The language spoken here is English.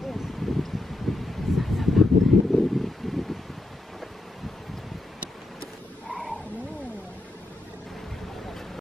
Yes. Sounds about good.